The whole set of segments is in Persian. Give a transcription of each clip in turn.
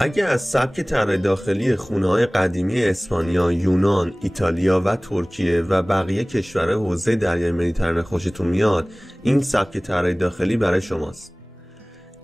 اگر از سبک طراحی داخلی خونه های قدیمی اسپانیا، یونان، ایتالیا و ترکیه و بقیه کشورهای حوزه دریای مدیترانه خوشتون میاد این سبک طراحی داخلی برای شماست.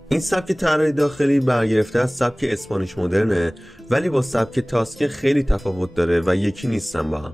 این سبک طراحی داخلی برگرفته از سبک اسپانیش مدرنه ولی با سبک تاسکن خیلی تفاوت داره و یکی نیستن با هم.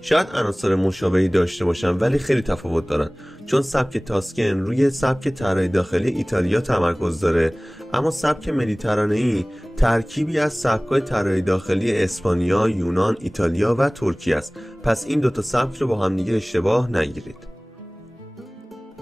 شاید عناصر مشابهی داشته باشن ولی خیلی تفاوت دارن. چون سبک تاسکن روی سبک طراحی داخلی ایتالیا تمرکز داره اما سبک مدیترانه ای ترکیبی از سبکای طراحی داخلی اسپانیا، یونان، ایتالیا و ترکیه است. پس این دوتا سبک رو با هم دیگه اشتباه نگیرید.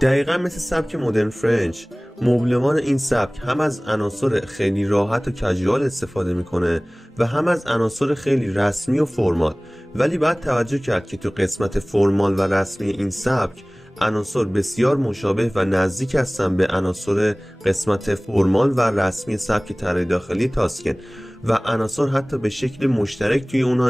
دقیقا مثل سبک مدرن فرنچ مبلمان این سبک هم از عناصر خیلی راحت و کژوال استفاده می‌کنه و هم از عناصر خیلی رسمی و فرمال. ولی باید توجه کرد که تو قسمت فرمال و رسمی این سبک عناصر بسیار مشابه و نزدیک هستن به عناصر قسمت فرمال و رسمی سبک طراحی داخلی تاسکن و عناصر حتی به شکل مشترک توی اونها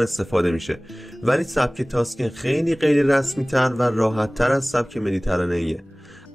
استفاده میشه. ولی سبک تاسکن خیلی غیر رسمی تر و راحت تر از سبک مدیترانه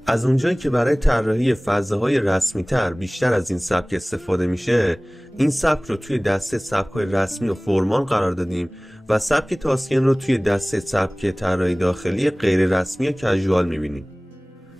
از اونجایی که برای طراحی فضاهای رسمی تر بیشتر از این سبک استفاده میشه این سبک رو توی دسته سبک رسمی و فرمان قرار دادیم و سبک تاسکن رو توی دسته سبک طراحی داخلی غیر رسمی و کژوال می‌بینیم.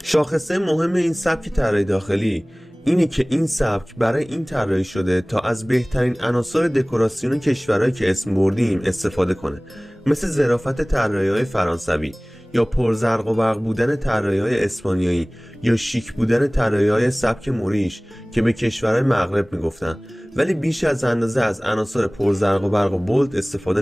شاخصه مهم این سبک طراحی داخلی اینه که این سبک برای این طراحی شده تا از بهترین عناصر دکوراسیون کشورهایی که اسم بردیم استفاده کنه مثل ظرافت طراحی های فرانسوی. یا پرزرق و برق بودن طراحی اسپانیایی یا شیک بودن طراحی سبک موریش که به کشورهای مغرب می‌گفتن ولی بیش از اندازه از عناصر پرزرق و برق و بولد استفاده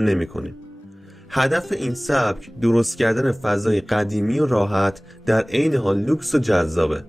نمی کنیم. هدف این سبک درست کردن فضای قدیمی و راحت در عین حال لوکس و جذابه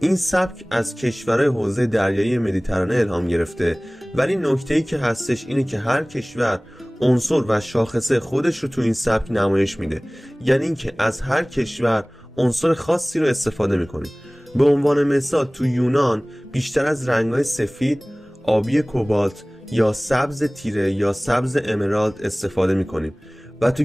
این سبک از کشورهای حوزه دریایی مدیترانه الهام گرفته ولی نکته ای که هستش اینه که هر کشور عنصر و شاخصه خودش رو تو این سبک نمایش میده. یعنی اینکه از هر کشور عنصر خاصی رو استفاده می‌کنیم به عنوان مثال تو یونان بیشتر از رنگهای سفید آبی کوبالت یا سبز تیره یا سبز امرالد استفاده می‌کنیم. و تو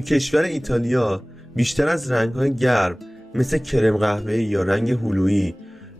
کشور ایتالیا بیشتر از رنگهای گرم مثل کرم قهوه یا رنگ هلویی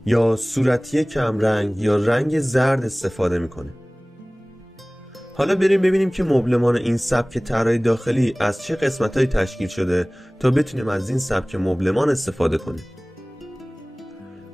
یا صورتی کمرنگ یا رنگ زرد استفاده می‌کنیم حالا بریم ببینیم که مبلمان این سبک طراحی داخلی از چه قسمتهایی تشکیل شده تا بتونیم از این سبک مبلمان استفاده کنیم.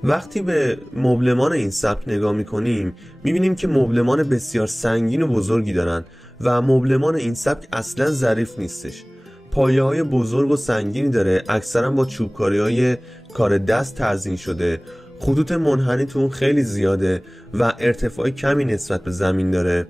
وقتی به مبلمان این سبک نگاه می‌کنیم می‌بینیم که مبلمان بسیار سنگین و بزرگی دارن و مبلمان این سبک اصلا ظریف نیستش. پایه های بزرگ و سنگینی داره اکثرا با چوبکاری های کار دست تزین شده. خطوط منحنی تو خیلی زیاده و ارتفاع کمی نسبت به زمین داره.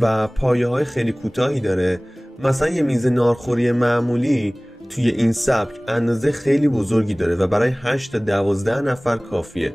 و پایه های خیلی کوتاهی داره. مثلا یه میز نارخوری معمولی توی این سبک اندازه خیلی بزرگی داره و برای 8 تا 12 نفر کافیه.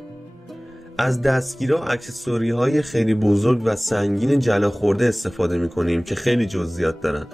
از دستگیرها اکسسوری های خیلی بزرگ و سنگین جلا خورده استفاده می‌کنیم که خیلی جزئیات دارن.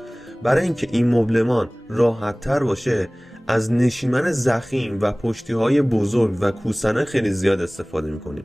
برای اینکه این مبلمان راحت تر باشه از نشیمن زخیم و پشتی های بزرگ و کوسنه خیلی زیاد استفاده می‌کنیم.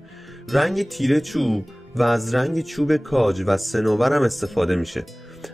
رنگ تیره چوب و از رنگ چوب کاج و سنوبر هم استفاده میشه.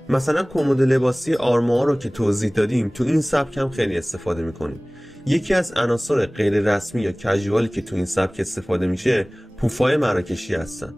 مثلا کمد لباسی آرما رو که توضیح دادیم تو این سبک هم خیلی استفاده می‌کنیم. یکی از عناصر غیر رسمی یا کژوالی که تو این سبک استفاده میشه پوفای مراکشی هستن.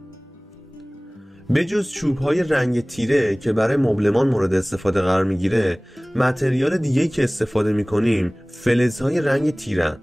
به جز چوب های رنگ تیره که برای مبلمان مورد استفاده قرار می‌گیره متریال دیگه که استفاده می‌کنیم فلزهای رنگ تیرن.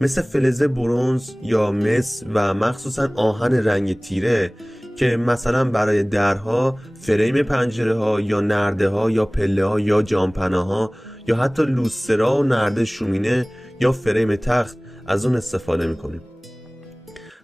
مثل فلز برونز یا مس و مخصوصا آهن رنگ تیره که مثلا برای درها فریم پنجره ها یا نرده ها یا پله ها یا جامپنه ها یا حتی لوسترا و نرده شومینه یا فریم تخت از اون استفاده می‌کنیم.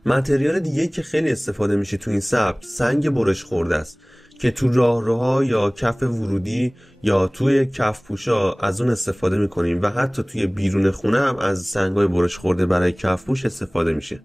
متریال دیگه که خیلی استفاده میشه تو این سبک سنگ برش خورده است که تو راهروها یا کف ورودی یا توی کف پوشا از اون استفاده می‌کنیم و حتی توی بیرون خونه هم از سنگای برش خورده برای کف پوش استفاده میشه.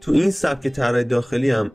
تو این سبک طراحی داخلی هم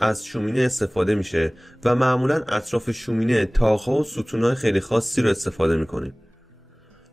از شومینه استفاده میشه و معمولا اطراف شومینه تاقها و ستونهای خیلی خاصی رو استفاده می‌کنیم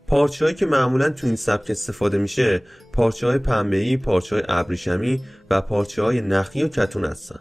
پارچه که معمولا تو این سبک استفاده میشه پارچه های پنبهی، پارچه های ابریشمی و پارچه های نخی و کتون هستن.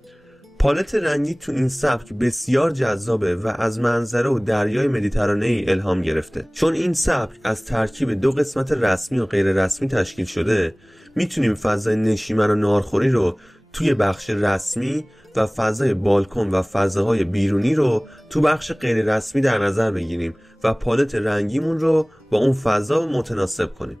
پالت رنگی تو این سبک بسیار جذابه و از منظره و دریای مدیترانه ای الهام گرفته. چون این سبک از ترکیب دو قسمت رسمی و غیر رسمی تشکیل شده می‌تونیم فضای نشیمن و نارخوری رو توی بخش رسمی و فضای بالکن و فضاهای بیرونی رو تو بخش غیر رسمی در نظر بگیریم و پالت رنگیمون رو با اون فضا متناسب کنیم.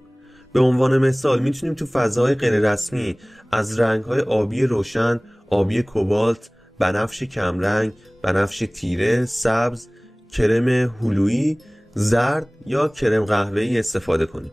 به عنوان مثال می‌تونیم تو فضاهای غیر رسمی از رنگهای آبی روشن، آبی کوبالت، بنفش کمرنگ، بنفش تیره، سبز، کرم هلویی، زرد یا کرم قهوه‌ای استفاده کنیم.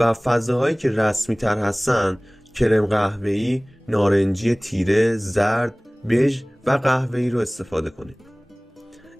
و فضاهایی که رسمی تر هستن کرم قهوه‌ای، نارنجی تیره، زرد، بژ و قهوه‌ای رو استفاده کنیم.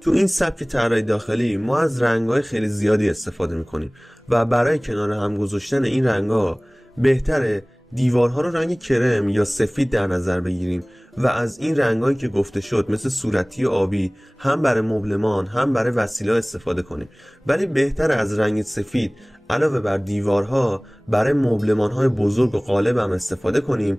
تو این سبک طراحی داخلی ما از رنگ‌های خیلی زیادی استفاده می‌کنیم و برای کنار هم گذاشتن این رنگ‌ها بهتره دیوارها رو رنگ کرم یا سفید در نظر بگیریم و از این رنگایی که گفته شد مثل صورتی و آبی هم برای مبلمان هم برای وسیله استفاده کنیم ولی بهتر از رنگ سفید علاوه بر دیوارها برای مبلمان های بزرگ و قالب هم استفاده کنیم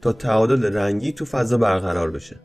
تا تعادل رنگی تو فضا برقرار بشه.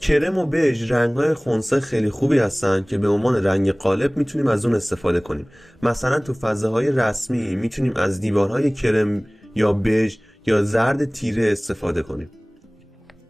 کرم و بژ رنگ های خونسا خیلی خوبی هستن که به عنوان رنگ قالب می‌تونیم از اون استفاده کنیم. مثلا تو فضاهای رسمی می‌تونیم از دیوارهای کرم یا بژ یا زرد تیره استفاده کنیم.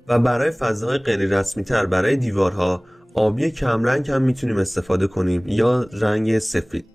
و برای فضاهای غیر رسمی تر برای دیوارها آبی کمرنگ هم می‌تونیم استفاده کنیم یا رنگ سفید.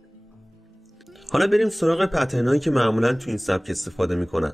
حالا بریم سراغ پترنایی که معمولا تو این سبک استفاده می‌کنن.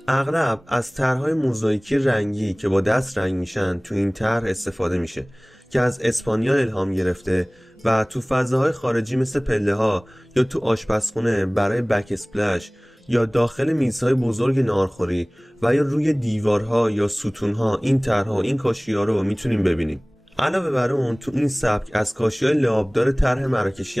اغلب از طرحهای موزاییکی رنگی که با دست رنگ میشن تو این طرح استفاده میشه که از اسپانیا الهام گرفته و تو فضاهای خارجی مثل پله ها یا تو آشپزخونه برای بک اسپلش یا داخل میزهای بزرگ نارخوری و یا روی دیوارها یا ستونها این طرحها این کاشی رو می‌تونیم ببینیم. علاوه بر اون تو این سبک از کاشی های لعابدار طرح مراکشی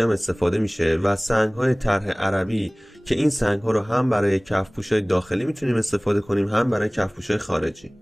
هم استفاده میشه و سنگ های طرح عربی که این سنگ ها رو هم برای کفپوش های داخلی می‌تونیم استفاده کنیم هم برای کفپوش های خارجی.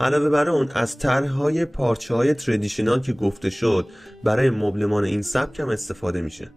علاوه بر اون از طرح های پارچه های تردیشنال که گفته شد برای مبلمان این سبک هم استفاده میشه.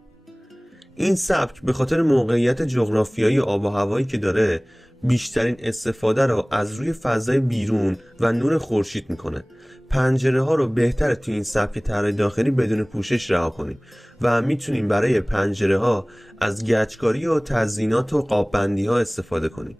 این سبک به خاطر موقعیت جغرافیایی آب و هوایی که داره بیشترین استفاده رو از روی فضای بیرون و نور خورشید می‌کنه. پنجره ها رو بهتر تو این سبک طراحی داخلی بدون پوشش رها کنیم و می‌تونیم برای پنجره ها از گچکاری و تزینات و قاببندی ها استفاده کنیم.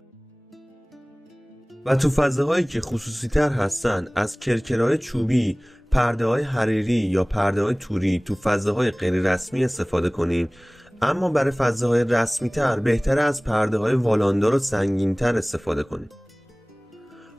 و تو فضاهایی که خصوصی تر هستن از کرکرهای چوبی پرده های حریری یا پرده های توری تو فضاهای غیر رسمی استفاده کنیم. اما برای فضاهای رسمی تر بهتر از پرده های والاندار و سنگین تر استفاده کنیم.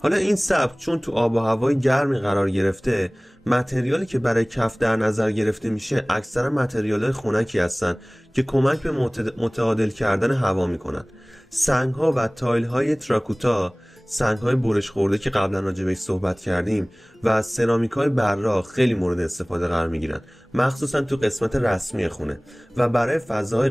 حالا این سبک چون تو آب و هوای گرمی قرار گرفته متریالی که برای کف در نظر گرفته میشه اکثرا متریال های خونکی هستن که کمک به متعادل کردن هوا می‌کنن. سنگ ها و تایل های تراکوتا سنگ های برش خورده که قبلا راجع صحبت کردیم و سرامیک های براق خیلی مورد استفاده قرار می‌گیرن. مخصوصا تو قسمت رسمی خونه. و برای فضاهای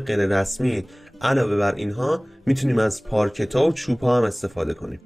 غیر رسمی علاوه بر اینها می‌تونیم از پارکتا و چوب ها هم استفاده کنیم.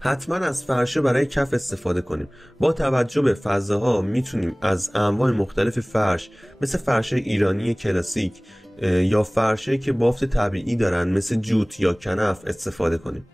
حتما از فرشه برای کف استفاده کنیم. با توجه به فضاها می‌تونیم از انواع مختلف فرش مثل فرشه ایرانی کلاسیک یا فرشه که بافت طبیعی دارن مثل جوت یا کنف استفاده کنیم.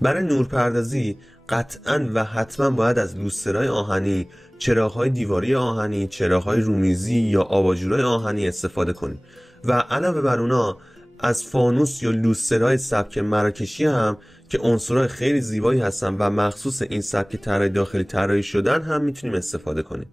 برای نورپردازی قطعا و حتما باید از لوسترهای آهنی چراغهای دیواری آهنی چراغهای رومیزی یا آباجورهای آهنی استفاده کنیم. و علاوه بر اونا از فانوس یا لوسترهای سبک مراکشی هم که عنصرهای خیلی زیبایی هستن و مخصوص این سبک طراحی داخلی طراحی شدن هم می‌تونیم استفاده کنیم.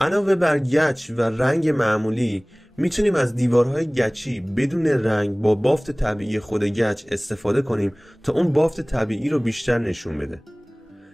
علاوه بر گچ و رنگ معمولی می‌تونیم از دیوارهای گچی بدون رنگ با بافت طبیعی خود گچ استفاده کنیم تا اون بافت طبیعی رو بیشتر نشون بده.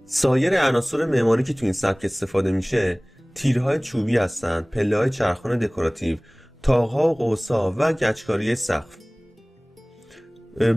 سایر عناصر معماری که تو این سبک استفاده میشه تیرهای چوبی هستن پله های چرخان دکوراتیو تاقها و قوسا و گچکاری سقف.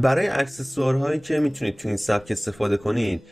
برای اکسسوارهایی که می‌تونید تو این سبک استفاده کنید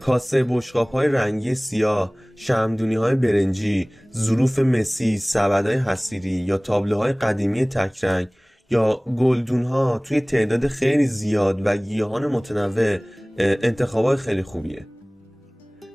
کاسه بشقاب های رنگی سیاه شمدونی های برنجی ظروف مسی سبدهای حسیری یا تابلوهای قدیمی تکرنگ یا گلدون ها توی تعداد خیلی زیاد و گیاهان متنوع انتخاب خیلی خوبیه.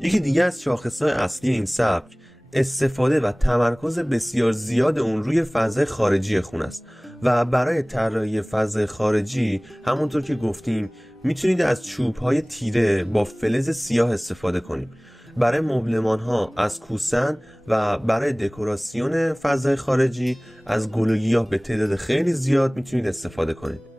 یکی دیگه از شاخص های اصلی این سبک استفاده و تمرکز بسیار زیاد اون روی فضای خارجی خونه است. و برای طراحی فضای خارجی همونطور که گفتیم می‌تونید از چوب های تیره با فلز سیاه استفاده کنیم برای مبلمان ها از کوسن و برای دکوراسیون فضای خارجی از گل و گیاه به تعداد خیلی زیاد می‌تونید استفاده کنید.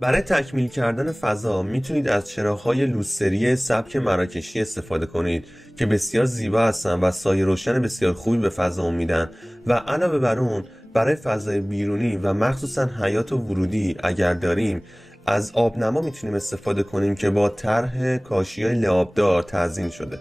برای تکمیل کردن فضا می‌تونید از چراغ‌های لوستری سبک مراکشی استفاده کنید که بسیار زیبا هستن و سایه روشن بسیار خوبی به فضا میدن. و علاوه بر اون برای فضای بیرونی و مخصوصا حیات و ورودی اگر داریم از آبنما می‌تونیم استفاده کنیم که با طرح کاشی های لعابدار تزیین شده.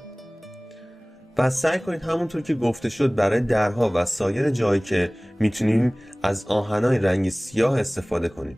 و سعی کنید همونطور که گفته شد برای درها و سایر جایی که می‌تونیم از آهنای رنگ سیاه استفاده کنیم.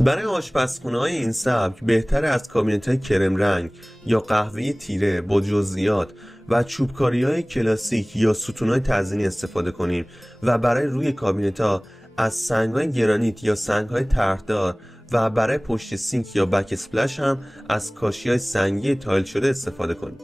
برای آشپزخونه های این سبک بهتر از کابینت های کرم رنگ یا قهوه تیره با جزئیات و چوبکاری های کلاسیک یا ستون های تزئینی استفاده کنیم و برای روی کابینت ها از سنگ های گرانیت یا سنگ های طرحدار و برای پشت سینک یا backsplash هم از کاشی های سنگی tile شده استفاده کنیم.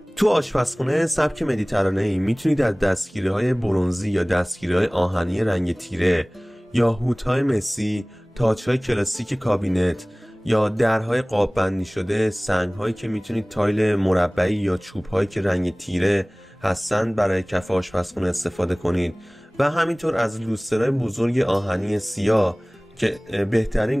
تو آشپزخونه سبک مدیترانه ای می‌تونید از دستگیره های برونزی یا دستگیره های آهنی رنگ تیره یا هود های مسی تاج های کلاسیک کابینت یا درهای قاب بندی شده سنگ هایی که می‌تونید tile مربعی یا چوب هایی که رنگ تیره هستند برای کف آشپزخونه استفاده کنید. و همینطور از لوسترهای بزرگ آهنی سیاه که بهترین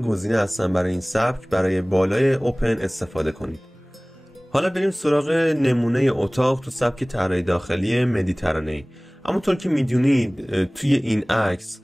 گزینه هستن برای این سبک برای بالای اوپن استفاده کنید. حالا بریم سراغ نمونه اتاق تو سبک طراحی داخلی مدیترانه‌ای همونطور که می‌دونید توی این عکس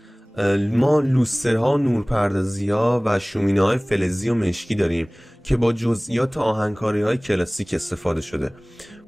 ما لوسترها نورپردازی ها و شومینه های فلزی و مشکی داریم که با جزئیات آهنکاری های کلاسیک استفاده شده.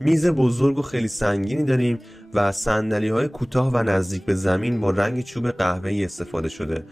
میز بزرگ و خیلی سنگینی داریم و صندلی های کوتاه و نزدیک به زمین با رنگ چوب قهوه‌ای استفاده شده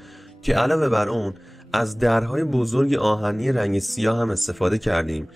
که علاوه بر اون از درهای بزرگ آهنی رنگ سیاه هم استفاده کردیم.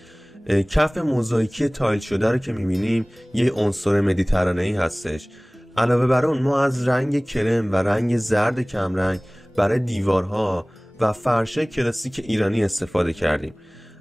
کف موزاییکی تایل شده رو که می‌بینیم یه عنصر مدیترانه ای هستش. علاوه بر اون ما از رنگ کرم و رنگ زرد کمرنگ برای دیوارها و فرشه کلاسیک ایرانی استفاده کردیم.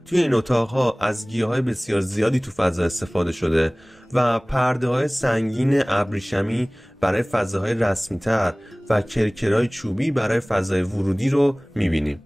توی این اتاقها از گیاه بسیار زیادی تو فضا استفاده شده و پرده های سنگین ابریشمی برای فضاهای رسمی تر و کرکرهای چوبی برای فضای ورودی رو می‌بینیم.